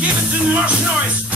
Give it to much noise.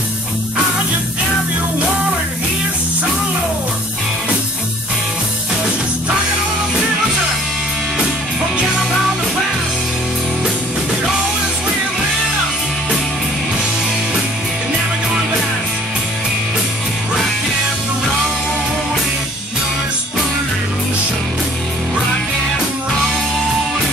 I'll give everyone.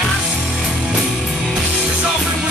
fast. It's over.